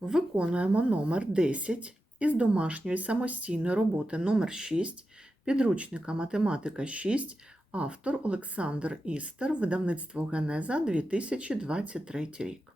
Виконуємо номер 10 із домашньої самостійної роботи номер 6 підручника математика 6, автор Олександр Істер, видавництво Генеза 2023 рік.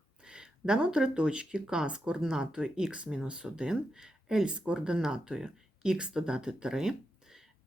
Дано три точки К з координатою х-1, L з координатою х додати 3,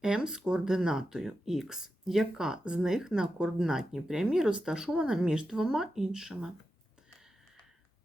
М з координатою х, яка з них на координатній прямій розташована між двома іншими.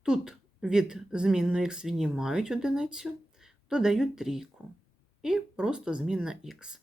Тут від змінної х віднімають одиницю, додають трійку і просто змінна х.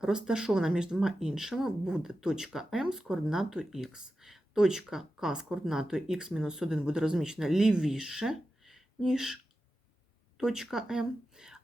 Розташована між двома іншими буде точка М з координатою х. Точка К з координатою х-1 буде розміщена лівіше, ніж точка М,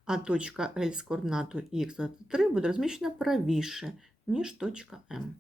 а точка L з координатою х3 буде розміщена правіше, ніж точка М.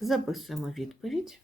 Записуємо відповідь.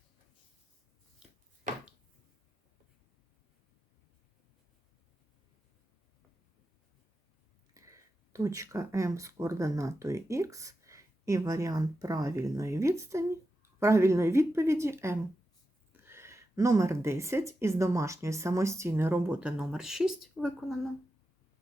Точка М з координатою х і варіант правильної відстані, правильної відповіді М. Номер 10 із домашньої самостійної роботи номер 6 виконано.